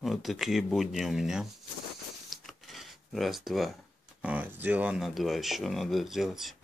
Вот такие будни у меня. Раз, два. А, сделано два. Еще надо сделать.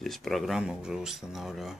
Здесь программа уже устанавливаю.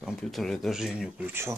Компьютер я даже не включал.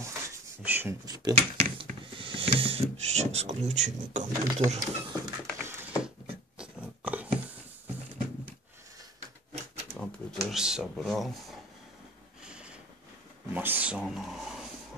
Еще не успел. Сейчас включим и компьютер. Так. Компьютер собрал. Масону.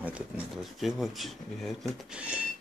Этот надо сделать. И этот.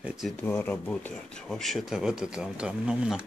Эти два работают. Вообще-то в этот автономно.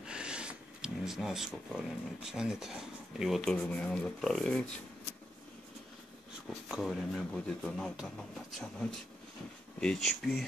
Не знаю, сколько времени тянет. Его тоже мне надо проверить. Сколько время будет он автономно тянуть. HP.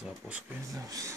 Запуск Windows.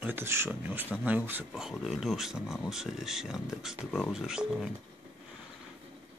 Этот что, не установился, походу, или установился здесь Яндекс браузер ставим.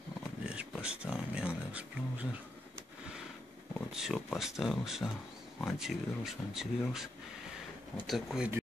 Вот здесь поставим Яндекс браузер. Вот все поставился. Антивирус, антивирус. Вот такой